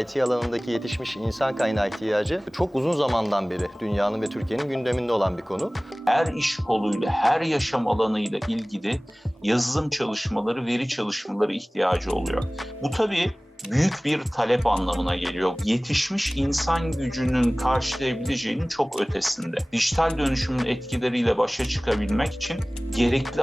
IT alanındaki yetişmiş insan kaynağı ihtiyacı çok uzun zamandan beri dünyanın ve Türkiye'nin gündeminde olan bir konu. her iş koluyla, her yaşam alanıyla ilgili yazılım çalışmaları, veri çalışmaları ihtiyacı oluyor. Bu tabii büyük bir talep anlamına geliyor. Yetişmiş insan gücünün karşılayabileceğinin çok ötesinde. Dijital dönüşümün etkileriyle başa çıkabilmek için gerekli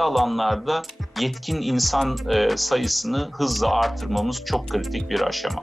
alanlarda yetkin insan e, sayısını hızla artırmamız çok kritik bir aşama.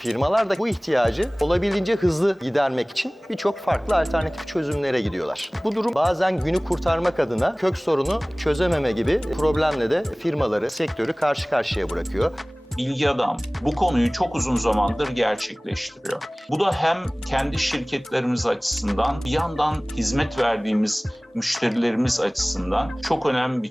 Firmalar da bu ihtiyacı olabildiğince hızlı gidermek için birçok farklı alternatif çözümlere gidiyorlar. Bu durum bazen günü kurtarmak adına kök sorunu çözememe gibi problemle de firmaları, sektörü karşı karşıya bırakıyor. Bilgi Adam bu konuyu çok uzun zamandır gerçekleştiriyor. Bu da hem kendi şirketlerimiz açısından bir yandan hizmet verdiğimiz müşterilerimiz açısından çok önemli bir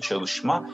çalışma.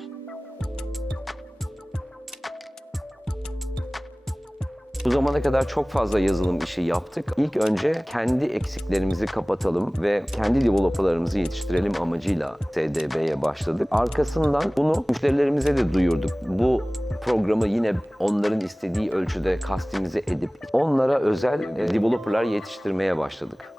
Bu zamana kadar çok fazla yazılım işi yaptık. İlk önce kendi eksiklerimizi kapatalım ve kendi developerlarımızı yetiştirelim amacıyla SDB'ye başladık. Arkasından bunu müşterilerimize de duyurduk. Bu programı yine onların istediği ölçüde kastimize edip onlara özel e, developerlar yetiştirmeye başladık.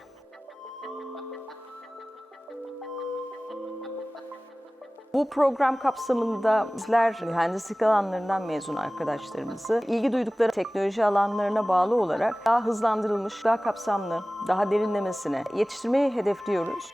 Bu program kapsamında bizler mühendislik alanlarından mezun arkadaşlarımızı ilgi duydukları teknoloji alanlarına bağlı olarak daha hızlandırılmış, daha kapsamlı, daha derinlemesine yetiştirmeyi hedefliyoruz.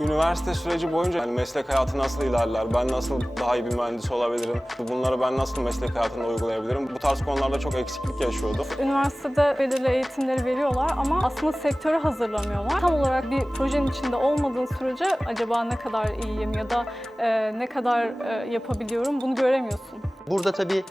Üniversite süreci boyunca yani meslek hayatı nasıl ilerler, ben nasıl daha iyi bir mühendis olabilirim, bunları ben nasıl meslek hayatında uygulayabilirim? Bu tarz konularda çok eksiklik yaşıyorduk. Üniversitede belirli eğitimleri veriyorlar ama aslında sektöre hazırlamıyorlar. Tam olarak bir projenin içinde olmadığın sürece acaba ne kadar iyiyim ya da e, ne kadar e, yapabiliyorum bunu göremiyorsun. Burada tabii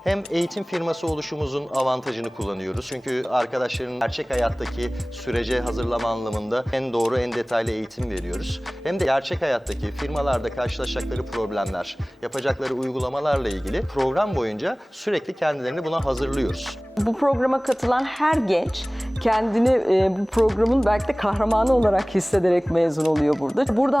hem eğitim firması oluşumuzun avantajını kullanıyoruz. Çünkü arkadaşların gerçek hayattaki sürece hazırlama anlamında en doğru, en detaylı eğitim veriyoruz. Hem de gerçek hayattaki firmalarda karşılaşacakları problemler, yapacakları uygulamalarla ilgili program boyunca sürekli kendilerini buna hazırlıyoruz. Bu programa katılan her genç kendini e, bu programın belki de kahramanı olarak hissederek mezun oluyor burada. Burada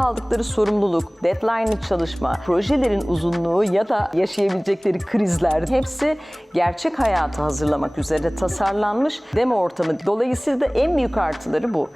aldıkları sorumluluk, deadline'lı çalışma, projelerin uzunluğu ya da yaşayabilecekleri krizler hepsi gerçek hayatı hazırlamak üzere tasarlanmış demo ortamı. Dolayısıyla da en büyük artıları bu.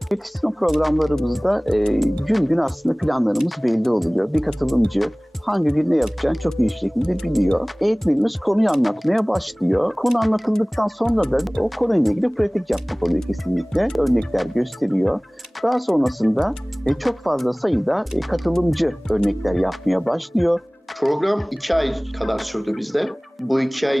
Yetiştirme programlarımızda e, gün gün aslında planlarımız belli oluyor. Bir katılımcı hangi gün ne yapacağını çok iyi şekilde biliyor. Eğitmenimiz konuyu anlatmaya başlıyor. Konu anlatıldıktan sonra da o konuyla ilgili pratik yapmak oluyor kesinlikle. Örnekler gösteriyor. Daha sonrasında e, çok fazla sayıda e, katılımcı örnekler yapmaya başlıyor. Program iki ay kadar sürdü bizde. Bu iki ay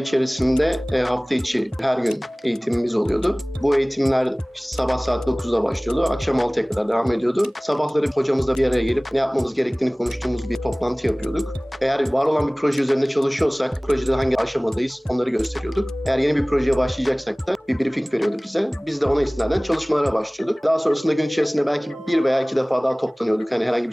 içerisinde e, hafta içi her gün eğitimimiz oluyordu. Bu eğitimler işte sabah saat 9'da başlıyordu, akşam 6'ya kadar devam ediyordu. Sabahları hocamızla bir araya gelip ne yapmamız gerektiğini konuştuğumuz bir toplantı yapıyorduk. Eğer var olan bir proje üzerinde çalışıyorsak, projede hangi aşamadayız onları gösteriyorduk. Eğer yeni bir projeye başlayacaksak da bir briefing veriyordu bize. Biz de ona istinaden çalışmalara başlıyorduk. Daha sonrasında gün içerisinde belki bir veya iki defa daha toplanıyorduk. Hani herhangi bir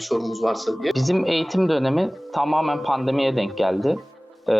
sorunumuz varsa diye. Bizim eğitim dönemi tamamen pandemiye denk geldi. Ee,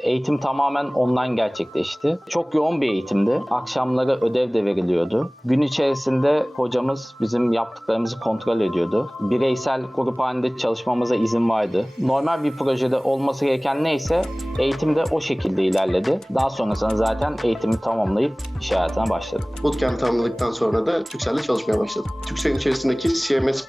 eğitim tamamen online gerçekleşti. Çok yoğun bir eğitimdi. Akşamları ödev de veriliyordu. Gün içerisinde hocamız bizim yaptıklarımızı kontrol ediyordu. Bireysel grup halinde çalışmamıza izin vardı. Normal bir projede olması gereken neyse eğitim de o şekilde ilerledi. Daha sonrasında zaten eğitimi tamamlayıp iş hayatına başladık. Bootcamp tamamladıktan sonra da Türkcell'de çalışmaya başladım. Türkcell'in içerisindeki CMS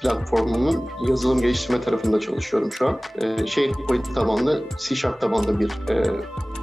platformunun yazılım geliştirme tarafında çalışıyorum şu an. Ee, SharePoint tabanlı, C Sharp tabanlı bir e,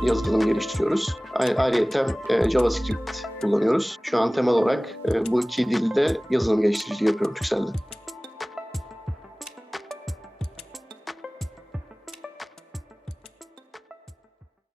yazılım geliştiriyoruz. Ayrıca e, JavaScript kullanıyoruz. Şu an temel olarak e, bu iki dilde yazılım geliştiriciliği yapıyorum Türkcell'de.